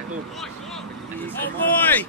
Oh boy!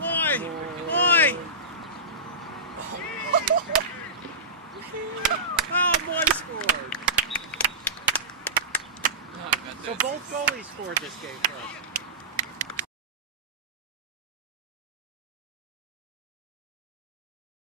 Boy! Boy! Oh, boy scored. So both goalies scored this game for us.